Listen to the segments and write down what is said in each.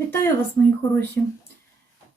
Вітаю вас, мої хороші.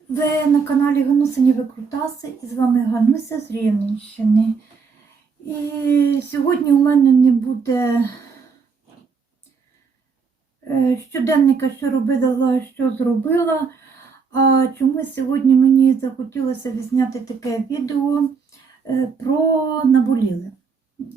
Ви на каналі Ганусині Викрутаси і з вами Гануся з Рівненщини. І сьогодні у мене не буде е, щоденника, що робила, що зробила. А чомусь сьогодні мені захотілося відзняти таке відео е, про наболіле.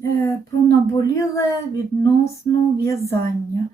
Е, Про наболіле відносно в'язання.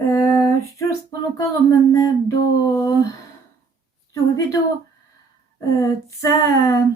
Е, Що спонукало мене до цього відео, Е, це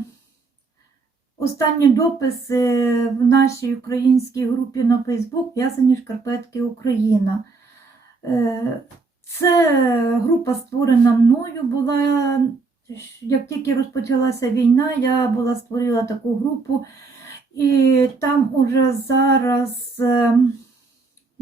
останні дописи в нашій українській групі на Фейсбук В'язані шкарпетки Україна. Е, Це група створена мною була. Як тільки розпочалася війна, я була створила таку групу, і там уже зараз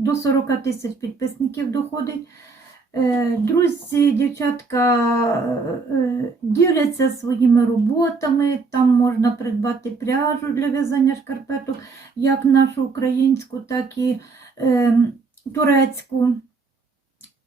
до 40 тисяч підписників доходить. Е, Друзі, дівчатка е, е, діляться своїми роботами. Там можна придбати пряжу для в'язання шкарпеток, як нашу українську, так і е, турецьку.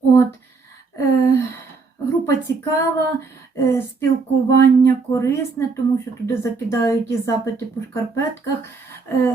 От. Група цікава, спілкування корисне, тому що туди закидають і запити по шкарпетках,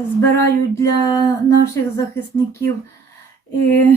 збирають для наших захисників. І...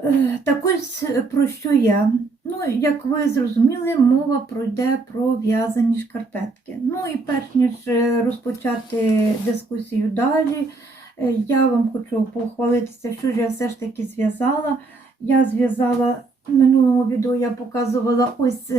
Е, Так ось про що я. Ну, як ви зрозуміли, мова пройде про в'язані шкарпетки. Ну і перш ніж е, розпочати дискусію далі, е, я вам хочу похвалитися, що ж я все ж таки зв'язала. Я зв'язала в минулому відео я показувала ось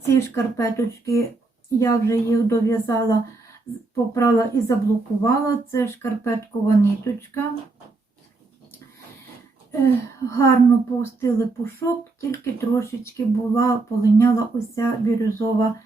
ці шкарпеточки. Я вже їх дов'язала, попрала і заблокувала. Це шкарпеткова ниточка. Е, Гарно пустили пушок, тільки трошечки була, полиняла ось ця бірюзова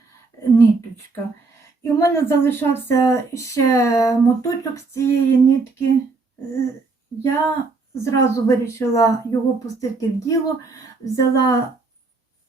ниточка. І в мене залишався ще моточок з цієї нитки. Е, Я зразу вирішила його пустити в діло, взяла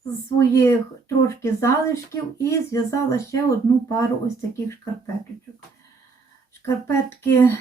з своїх трошки залишків і зв'язала ще одну пару ось таких шкарпеточок. Шкарпетки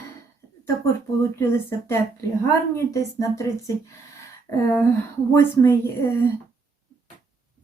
також получилися теплі, гарні, десь на 38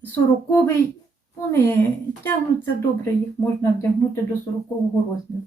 40 Вони тягнуться добре, їх можна вдягнути до 40-го розміру.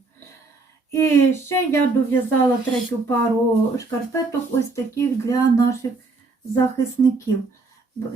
І ще я дов'язала третю пару шкарпеток, ось таких для наших захисників.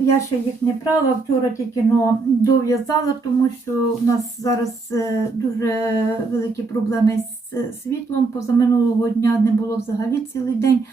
Я ще їх не прала, вчора тільки но дов'язала, тому що у нас зараз е, дуже великі проблеми з світлом. Позаминулого дня не було взагалі цілий день.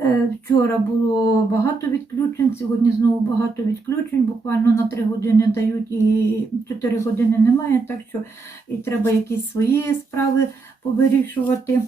Е, Вчора було багато відключень, сьогодні знову багато відключень. Буквально на 3 години дають і 4 години немає, так що і треба якісь свої справи повирішувати.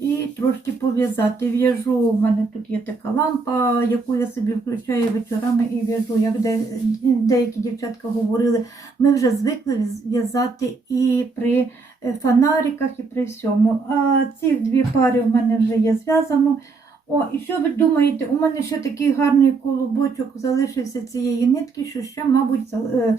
І трошки пов'язати. В'яжу, у мене тут є така лампа, яку я собі включаю вечорами і в'яжу. Як де, деякі дівчатка говорили, ми вже звикли в'язати і при е, фонариках, і при всьому. А ці дві пари в мене вже є зв'язано. О, і що ви думаєте? У мене ще такий гарний колобочок залишився цієї нитки, що ще, мабуть, е,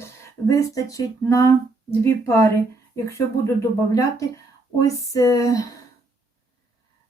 вистачить на дві пари, якщо буду додати ось.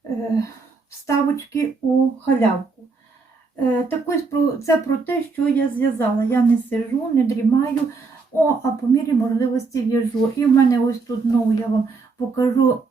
Е, е, вставочки у халявку. Е, Так ось це про те, що я зв'язала. Я не сижу, не дрімаю, о, а по мірі можливості в'яжу. І в мене ось тут знову я вам покажу,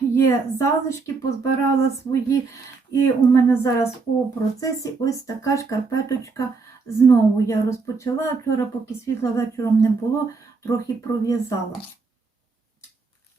є залишки, позбирала свої. І у мене зараз у процесі ось така шкарпеточка. Знову я розпочала. Вчора, поки світла вечором не було, трохи пров'язала.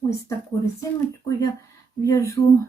Ось таку резиночку я в'яжу.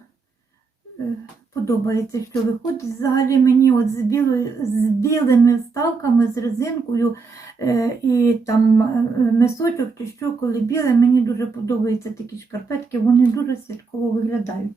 Е, Подобається, що виходить. Взагалі мені от з, білою, з білими вставками, з резинкою е, і там е, мисочок чи що, коли біле, мені дуже подобаються такі шкарпетки, вони дуже святково виглядають.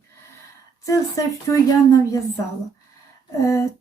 Це все, що я нав'язала.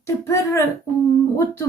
Тепер от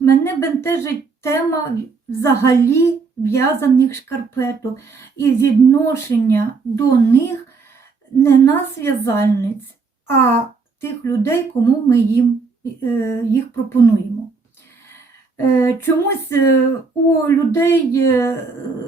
мене бентежить тема взагалі в'язаних шкарпеток і відношення до них не нас в'язальниць, а тих людей, кому ми їм е, їх пропонуємо. Е, Чомусь е, у людей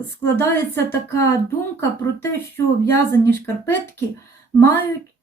складається така думка про те, що в'язані шкарпетки мають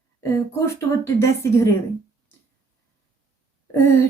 коштувати 10 гривень.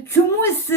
Чомусь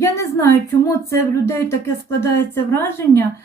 я не знаю, чому це в людей таке складається враження.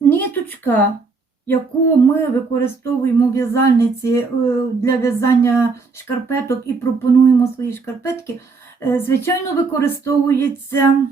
Ниточка, яку ми використовуємо в в'язальниці е, для в'язання шкарпеток і пропонуємо свої шкарпетки, е, звичайно, використовується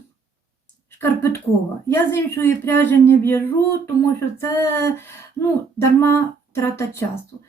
шкарпеткова. Я з іншої пряжі не в'яжу, тому що це ну, дарма трата часу.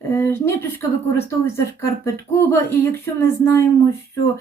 Е, Ниточка використовується шкарпеткова, і якщо ми знаємо, що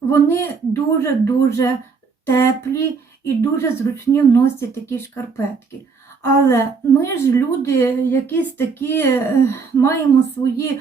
вони дуже-дуже теплі і дуже зручні в носі такі шкарпетки. Але ми ж люди, якісь такі е, маємо свої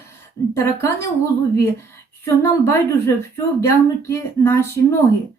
таракани в голові, що нам байдуже, в що вдягнуті наші ноги.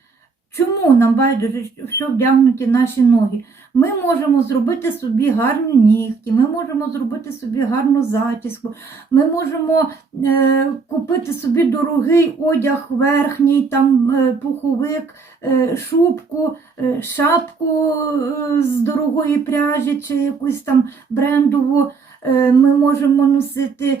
Чому нам байдуже, в що вдягнуті наші ноги? Ми можемо зробити собі гарні нігті, ми можемо зробити собі гарну зачіску, ми можемо е, купити собі дорогий одяг верхній, там е, пуховик, е, шубку, е, шапку е, з дорогої пряжі чи якусь там брендову. Е, Ми можемо носити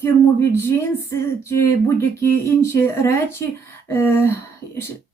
фірмові джинси чи будь-які інші речі, е,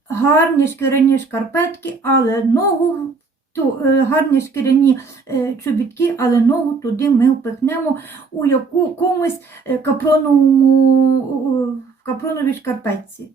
гарні шкіряні шкарпетки, але ногу. Ту- е, Гарні шкіряні е, чобітки, але ногу туди ми впихнемо у яку комусь е, капроновому, капроновій шкарпетці.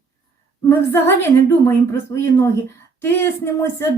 Ми взагалі не думаємо про свої ноги. Тиснемося,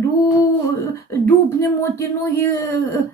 дубнемо, ті ноги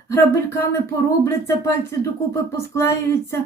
грабельками поробляться, пальці докупи посклеюються.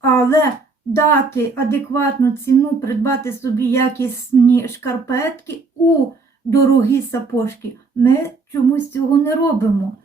Але дати адекватну ціну, придбати собі якісні шкарпетки у дорогі сапожки, ми чомусь цього не робимо.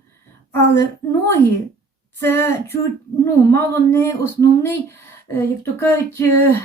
Але ноги це чуть, ну, мало не основний, е, як то кажуть, е,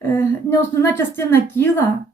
е, не основна частина тіла,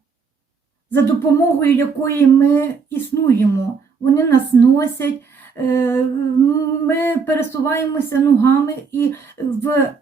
за допомогою якої ми існуємо. Вони нас носять, ми пересуваємося ногами, і в,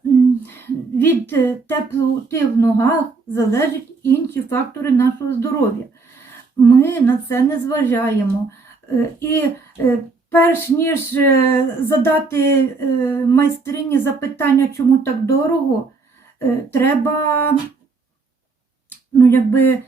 від теплоти в ногах залежать інші фактори нашого здоров'я. Ми на це не зважаємо. Е, І е, перш ніж е, задати майстрині запитання, чому так дорого, треба ну, якби,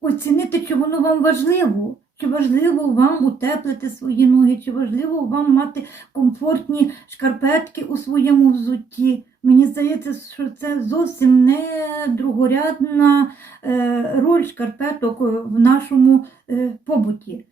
оцінити, чи воно вам важливо. Чи важливо вам утеплити свої ноги, чи важливо вам мати комфортні шкарпетки у своєму взутті. Мені здається, що це зовсім не другорядна е, роль шкарпеток в нашому е, побуті.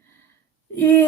І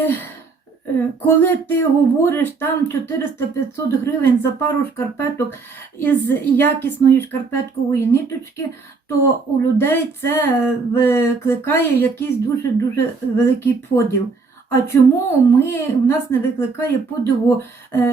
е, коли ти говориш там 400-500 гривень за пару шкарпеток із якісної шкарпеткової ниточки, то у людей це викликає якийсь дуже-дуже великий поділ. А чому ми, в нас не викликає подиву,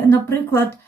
наприклад,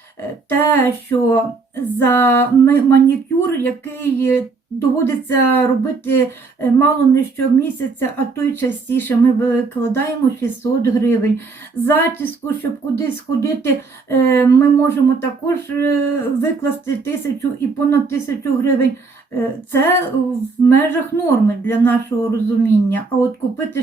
те, що за ма- манікюр, який доводиться робити е, мало не щомісяця, а то й частіше, ми викладаємо 600 гривень. Зачіску, щоб кудись ходити, е, ми можемо також е, викласти тисячу і понад тисячу гривень. Е, Це в межах норми для нашого розуміння. А от купити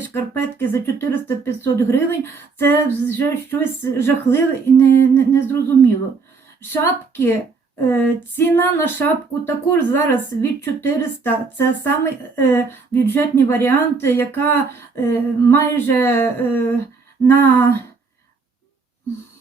шкарпетки за 400-500 гривень це вже щось жахливе і не, не, незрозуміло. Шапки, е, ціна на шапку також зараз від 400. Це саме бюджетні бюджетний варіант, яка е, майже е, на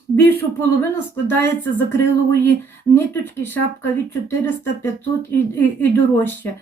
більшу половину складається з акрилової ниточки, шапка від 400-500 і, і, і дорожче.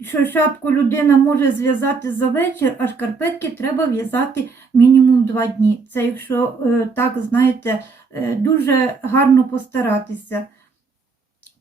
Що шапку людина може зв'язати за вечір, а шкарпетки треба в'язати мінімум 2 дні. Це якщо е, так, знаєте, е, дуже гарно постаратися.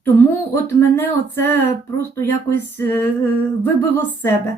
Тому от мене оце просто якось е, вибило з себе.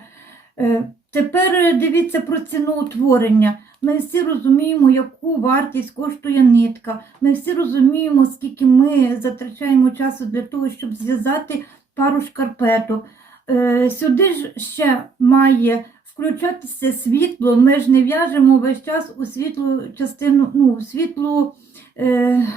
Тепер дивіться про ціноутворення. Ми всі розуміємо, яку вартість коштує нитка. Ми всі розуміємо, скільки ми затрачаємо часу для того, щоб зв'язати пару шкарпеток. Е, Сюди ж ще має включатися світло. Ми ж не в'яжемо весь час у світлу частину, ну, світлу е,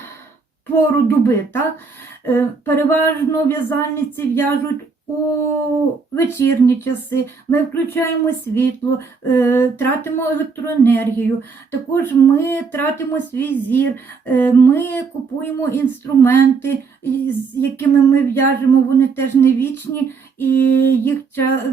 пору доби. Так? Е, Переважно в'язальниці в'яжуть у вечірні часи, ми включаємо світло, е, тратимо електроенергію, також ми тратимо свій зір, е, ми купуємо інструменти, з якими ми в'яжемо, вони теж не вічні, і їх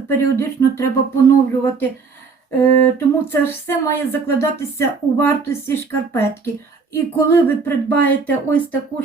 періодично треба поновлювати. Е, Тому це все має закладатися у вартості шкарпетки. І коли ви придбаєте ось таку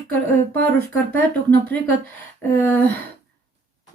пару шкарпеток, наприклад,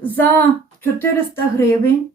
за 400 гривень,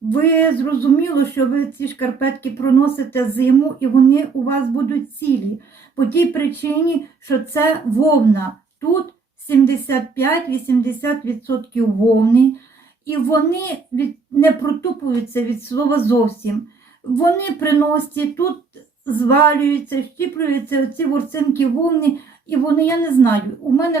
ви зрозуміло, що ви ці шкарпетки проносите зиму і вони у вас будуть цілі. По тій причині, що це вовна. Тут 75-80% вовни, і вони від, не протупуються від слова зовсім. Вони приносять, тут звалюються, щіплюються ці ворцинки вовни, і вони, я не знаю, у мене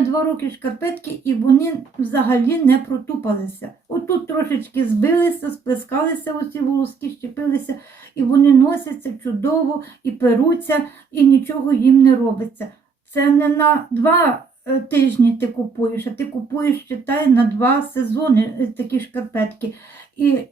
два роки шкарпетки, і вони взагалі не протупалися. Отут трошечки збилися, сплескалися оці волоски, щепилися, і вони носяться чудово, і перуться, і нічого їм не робиться. Це не на два е, тижні ти купуєш, а ти купуєш, читай, на два сезони е, такі шкарпетки. І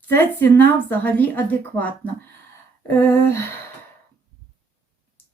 це ціна взагалі адекватна. Е,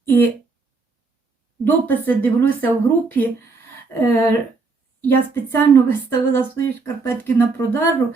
і дописи дивлюся в групі. Е, я спеціально виставила свої шкарпетки на продажу,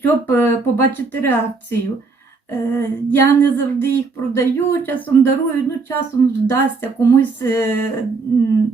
щоб е, побачити реакцію. Е, Я не завжди їх продаю, часом дарую, ну часом вдасться комусь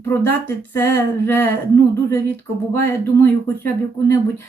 продати це вже ну, дуже рідко буває. Думаю, хоча б яку-небудь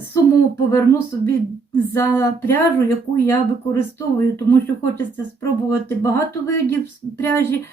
суму поверну собі за пряжу, яку я використовую, тому що хочеться спробувати багато видів пряжі,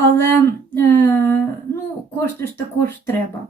але е, ну, кошти ж також треба.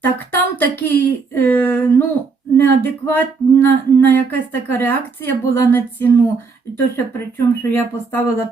Так там такий, е, ну, неадекватна на якась така реакція була на ціну. І то, що причому, що я поставила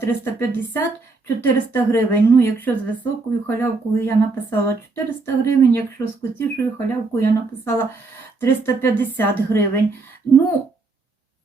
350-400 гривень. Ну, якщо з високою халявкою я написала 400 гривень, якщо з кутішою халявкою я написала 350 гривень. Ну,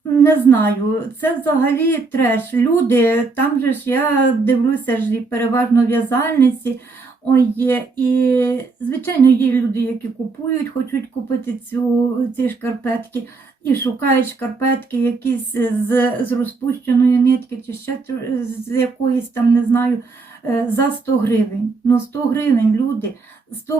не знаю, це взагалі треш. Люди, там же ж я дивлюся ж і переважно в'язальниці. Ой, є. І, звичайно, є люди, які купують, хочуть купити цю, ці шкарпетки і шукають шкарпетки якісь з, з розпущеної нитки чи ще з якоїсь там, не знаю, е, за 100 гривень. Ну 100 гривень, люди. 100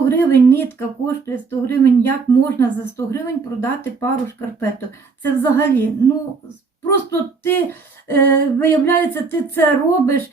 гривень нитка коштує 100 гривень. Як можна за 100 гривень продати пару шкарпеток? Це взагалі, ну, просто ти, е, виявляється, ти це робиш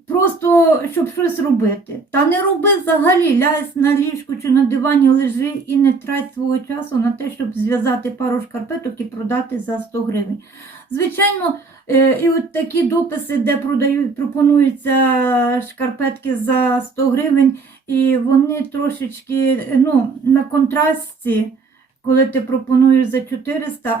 просто щоб щось робити. Та не роби взагалі, лязь на ліжку чи на дивані лежи і не трать свого часу на те, щоб зв'язати пару шкарпеток і продати за 100 гривень. Звичайно, е, і от такі дописи, де продають, пропонуються шкарпетки за 100 гривень, і вони трошечки ну, на контрасті, коли ти пропонуєш за 400,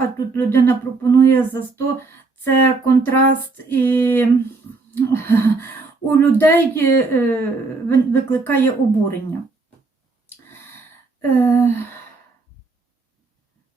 а тут людина пропонує за 100, це контраст і у людей е, викликає обурення. Е,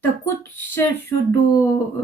Так от ще щодо е,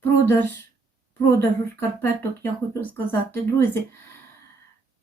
продаж, продажу шкарпеток, я хочу сказати, друзі,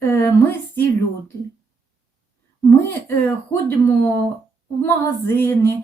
е, ми всі люди. Ми е, ходимо в магазини,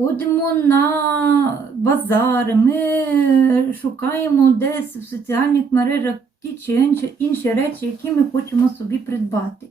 ходимо на базари, ми шукаємо десь в соціальних мережах ті чи інші, інші речі, які ми хочемо собі придбати.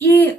І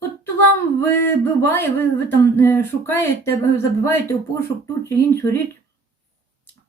от вам вибиває, ви, ви там е, шукаєте, забиваєте у пошук ту чи іншу річ,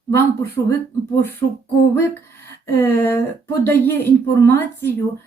вам пошуковик, пошуковик е, подає інформацію.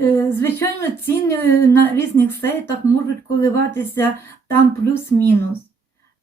Е, Звичайно, ціни на різних сайтах можуть коливатися там плюс-мінус.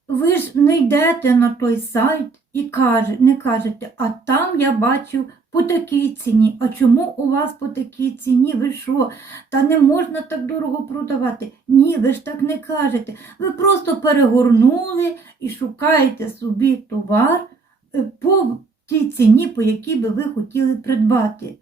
Ви ж не йдете на той сайт і каже, не кажете, а там я бачив по такій ціні. А чому у вас по такій ціні? Ви що? Та не можна так дорого продавати. Ні, ви ж так не кажете. Ви просто перегорнули і шукаєте собі товар е, по тій ціні, по якій би ви хотіли придбати.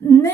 Не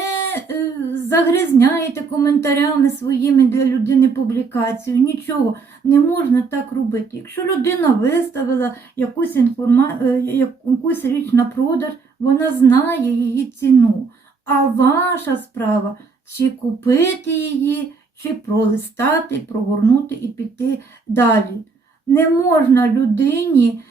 е, загрізняєте коментарями своїми для людини публікацію, нічого. Не можна так робити. Якщо людина виставила якусь, інформа... е, якусь річ на продаж, вона знає її ціну. А ваша справа, чи купити її, чи пролистати, прогорнути і піти далі. Не можна людині,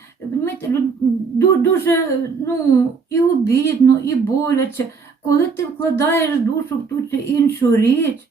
дуже ну, і обідно, і боляче, коли ти вкладаєш душу в ту чи іншу річ,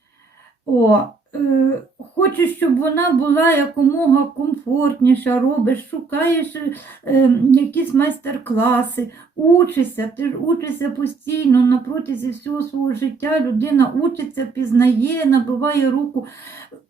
о, е, хочеш, щоб вона була якомога комфортніша, робиш, шукаєш е, якісь майстер-класи, учишся, ти ж учишся постійно на протязі всього свого життя. Людина учиться, пізнає, набиває руку,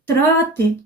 тратить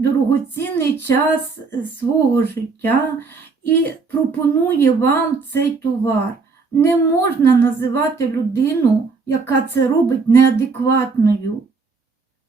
дорогоцінний час е, свого життя і пропонує вам цей товар. Не можна називати людину, яка це робить, неадекватною.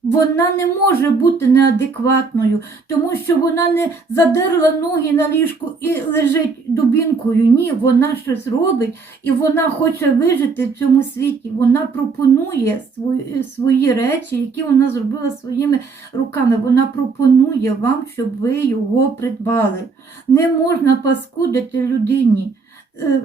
Вона не може бути неадекватною, тому що вона не задерла ноги на ліжку і лежить дубінкою. Ні, вона щось робить і вона хоче вижити в цьому світі. Вона пропонує свої, свої речі, які вона зробила своїми руками. Вона пропонує вам, щоб ви його придбали. Не можна паскудити людині. Е,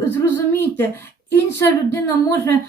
Зрозумійте, інша людина може.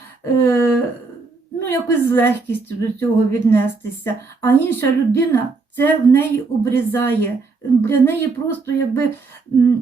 Ну, якось з легкістю до цього віднестися, а інша людина це в неї обрізає. Для неї просто якби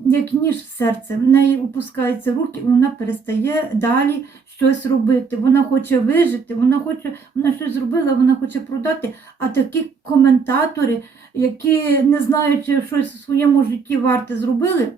як ніж в серце, в неї опускаються руки, вона перестає далі щось робити. Вона хоче вижити, вона хоче, вона щось зробила, вона хоче продати. А такі коментатори, які не знаючи щось у своєму житті варте зробили.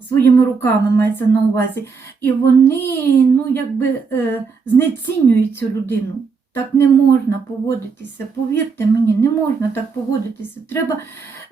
Своїми руками мається на увазі, і вони ну, якби, е, знецінюють цю людину. Так не можна поводитися. Повірте мені, не можна так поводитися. Треба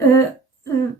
е, е,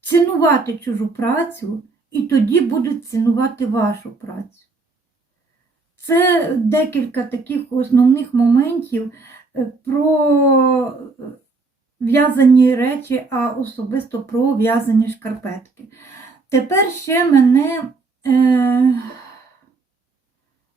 цінувати чужу працю, і тоді будуть цінувати вашу працю. Це декілька таких основних моментів е, про е, в'язані речі, а особисто про в'язані шкарпетки. Тепер ще мене, е,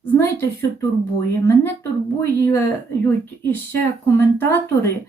знаєте, що турбує? Мене турбують іще коментатори,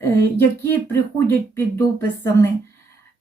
е, які приходять під дописами,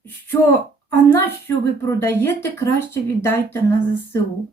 що а нащо ви продаєте, краще віддайте на ЗСУ.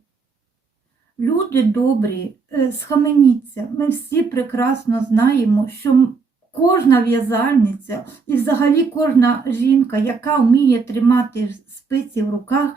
Люди добрі, е, схаменіться. Ми всі прекрасно знаємо, що кожна в'язальниця і взагалі кожна жінка, яка вміє тримати спиці в руках,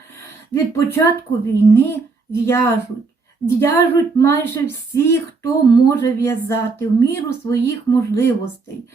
від початку війни в'яжуть. В'яжуть майже всі, хто може в'язати в міру своїх можливостей.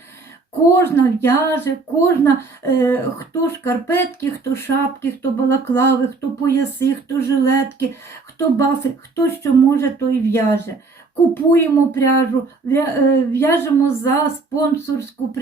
Кожна в'яже, кожна, е, хто шкарпетки, хто шапки, хто балаклави, хто пояси, хто жилетки, хто бафи, хто що може, той в'яже. Купуємо пряжу, е, в'яжемо за спонсорську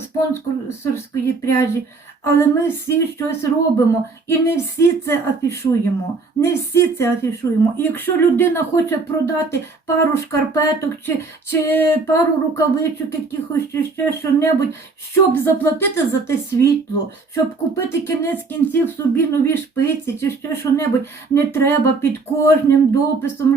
спонсорської пряжі, але ми всі щось робимо і не всі це афішуємо. Не всі це афішуємо. І якщо людина хоче продати пару шкарпеток чи, чи пару рукавичок, якихось чи ще що-небудь, щоб заплатити за те світло, щоб купити кінець кінців собі нові шпиці чи ще що-небудь, не треба під кожним дописом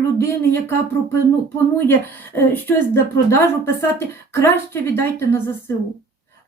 людини, яка пропонує е, щось для продажу, писати краще віддайте на ЗСУ.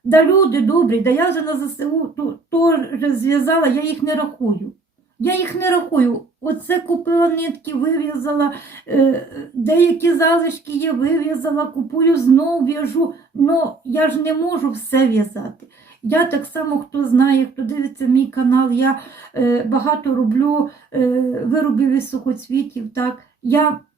Да люди добрі, да я вже на ЗСУ то зв'язала, я їх не рахую. Я їх не рахую. Оце купила нитки, вив'язала, е, деякі залишки є, вив'язала, купую, знов в'яжу. Ну я ж не можу все в'язати. Я так само, хто знає, хто дивиться мій канал, я е, багато роблю е, виробів із сухоцвітів. Так. Я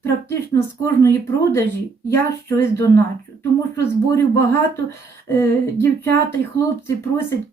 практично з кожної продажі я щось доначу, тому що зборів багато, е, дівчата і хлопці просять.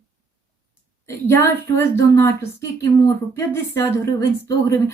Я щось доначу, скільки можу, 50 гривень, 100 гривень.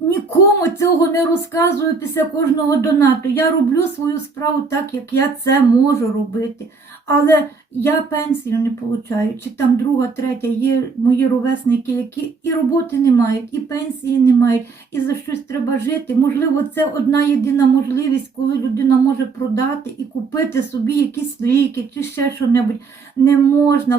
Нікому цього не розказую після кожного донату. Я роблю свою справу так, як я це можу робити. Але я пенсію не получаю, чи там друга, третя, є мої ровесники, які і роботи не мають, і пенсії не мають, і за щось треба жити. Можливо, це одна єдина можливість, коли людина може продати і купити собі якісь ліки чи ще що-небудь. Не можна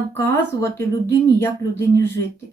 вказувати людині, як людині жити.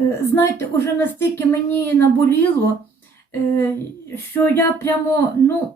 Е, Знаєте, уже настільки мені наболіло, е, що я прямо, ну.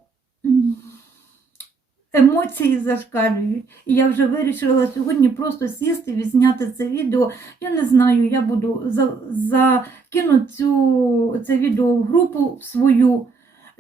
Емоції зашкалюють. І я вже вирішила сьогодні просто сісти, відзняти це відео. Я не знаю, я буду за, закину цю, це відео в групу свою,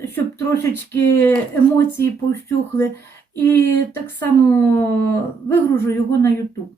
щоб трошечки емоції пощухли. І так само вигружу його на YouTube.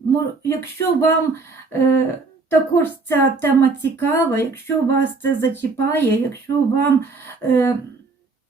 Якщо вам е, також ця тема цікава, якщо вас це зачіпає, якщо вам, е,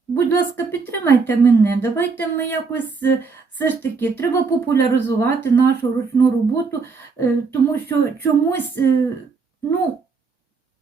будь ласка, підтримайте мене, давайте ми якось е, все ж таки треба популяризувати нашу ручну роботу, е, тому що чомусь е, ну,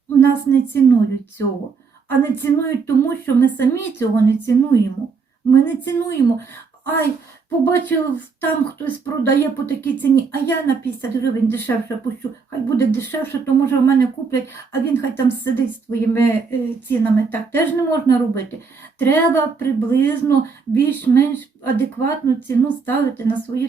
у нас не цінують цього, а не цінують тому, що ми самі цього не цінуємо. Ми не цінуємо. Ай, побачив, там хтось продає по такій ціні, а я на 50 гривень дешевше пущу. Хай буде дешевше, то може в мене куплять, а він хай там сидить з твоїми е, цінами. Так теж не можна робити. Треба приблизно більш-менш адекватну ціну ставити на свої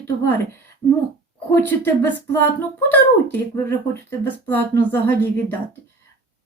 товари. Ну, хочете безплатно, подаруйте, як ви вже хочете безплатно взагалі віддати.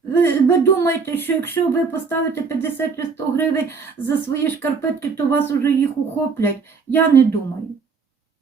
Ви, ви думаєте, що якщо ви поставите 50 чи 100 гривень за свої шкарпетки, то вас уже їх ухоплять? Я не думаю.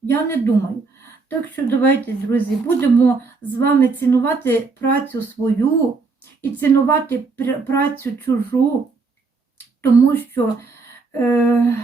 Я не думаю. Так що давайте, друзі, будемо з вами цінувати працю свою і цінувати пр- працю чужу, тому що е,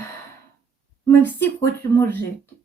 ми всі хочемо жити.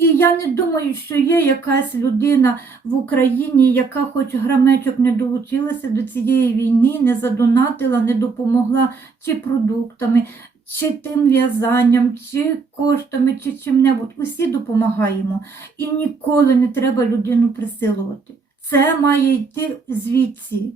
І я не думаю, що є якась людина в Україні, яка хоч грамечок не долучилася до цієї війни, не задонатила, не допомогла чи продуктами, чи тим в'язанням, чи коштами, чи чим-небудь. Усі допомагаємо. І ніколи не треба людину присилувати. Це має йти звідси.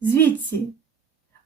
Звідси.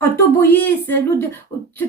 А то боїться, люди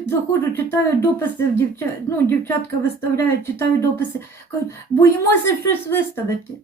заходжу, читаю дописи, дівчат, ну, дівчатка виставляють, читаю дописи, кажуть, боїмося щось виставити.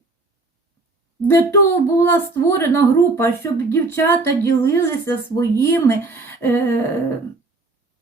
Для того була створена група, щоб дівчата ділилися своїми е,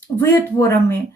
витворами,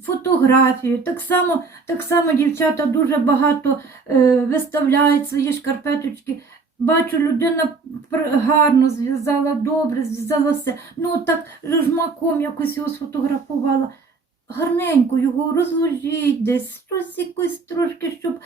фотографією. Так само, так само дівчата дуже багато е, виставляють свої шкарпеточки. Бачу, людина гарно зв'язала, добре зв'язала все. Ну так жмаком якось його сфотографувала. Гарненько його розложіть десь, щось якось трошки, щоб,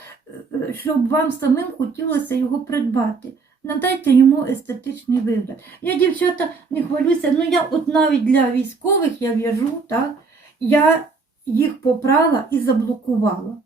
е, щоб вам самим хотілося його придбати. Надайте йому естетичний вигляд. Я, дівчата, не хвалюся, ну я от навіть для військових я в'яжу, так, я їх попрала і заблокувала.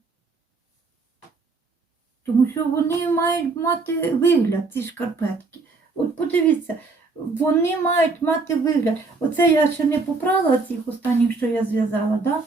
Тому що вони мають мати вигляд, ці шкарпетки. От подивіться, вони мають мати вигляд. Оце я ще не попрала цих останніх, що я зв'язала. Да?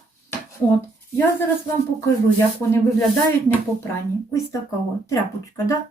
От. Я зараз вам покажу, як вони виглядають не попрані. Ось така от, тряпочка. Да?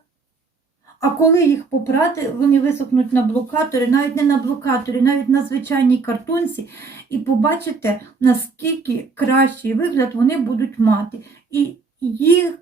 А коли їх попрати, вони висохнуть на блокаторі, навіть не на блокаторі, навіть на звичайній картонці, і побачите, наскільки кращий вигляд вони будуть мати. І їх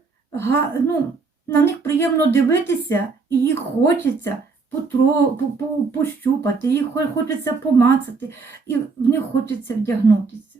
ну, на них приємно дивитися, і їх хочеться потро, по, по, пощупати, їх хочеться помацати, і в них хочеться вдягнутися.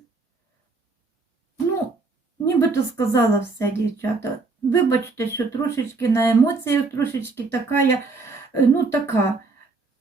Ну, нібито сказала все, дівчата. Вибачте, що трошечки на емоціях, трошечки така я, е, ну така.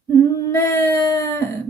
Не...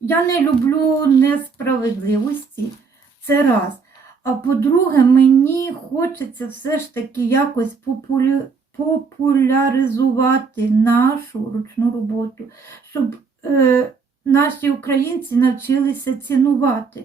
Я не люблю несправедливості. Це раз. А по-друге, мені хочеться все ж таки якось популі... популяризувати нашу ручну роботу, щоб е, наші українці навчилися цінувати.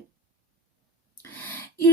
І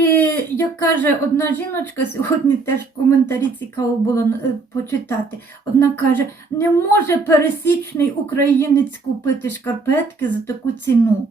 як каже одна жіночка, сьогодні теж в коментарі цікаво було е, почитати. Одна каже: не може пересічний українець купити шкарпетки за таку ціну.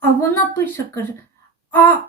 А вона пише, каже: А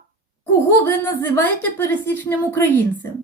кого ви називаєте пересічним українцем?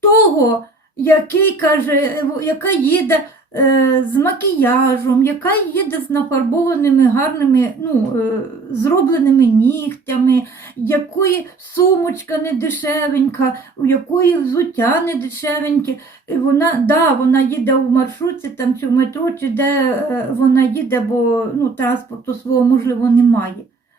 Того, який каже, яка їде е, з макіяжем, яка їде з нафарбованими гарними, ну, е, зробленими нігтями, якої сумочка не дешевенька, у якої взуття не дешевеньке. Вона, да, вона їде в маршрутці там, чи в метро, чи де е, вона їде, бо ну, транспорту свого можливо немає.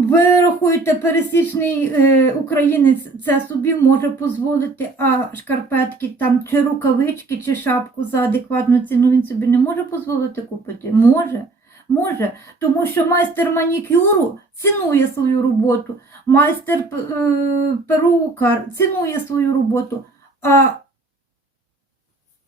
Ви рахуєте, пересічний е, українець це собі може дозволити, а шкарпетки там чи рукавички, чи шапку за адекватну ціну він собі не може дозволити купити? Може, може. Тому що майстер манікюру цінує свою роботу, майстер е, перукар цінує свою роботу, а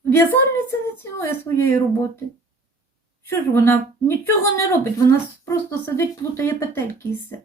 в'язальниця не цінує своєї роботи. Що ж вона нічого не робить, вона просто сидить, плутає петельки і все.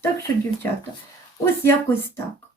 Так що, дівчата, ось якось так.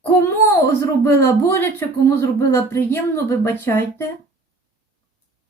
Кому зробила боляче, кому зробила приємно, вибачайте.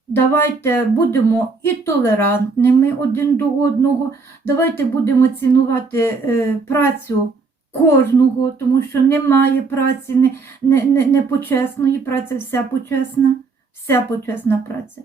Давайте будемо і толерантними один до одного. Давайте будемо цінувати е, працю кожного, тому що немає праці не, не, не, непочесної, праця вся почесна, вся почесна праця.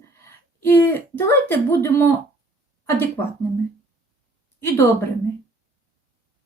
І давайте будемо адекватними і добрими.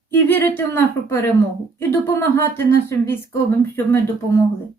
І вірити в нашу перемогу, і допомагати нашим військовим, щоб ми допомогли.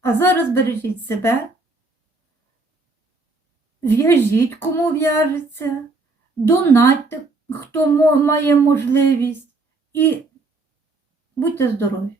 А зараз бережіть себе, в'яжіть, кому в'яжеться, донатьте, хто має можливість, і будьте здорові!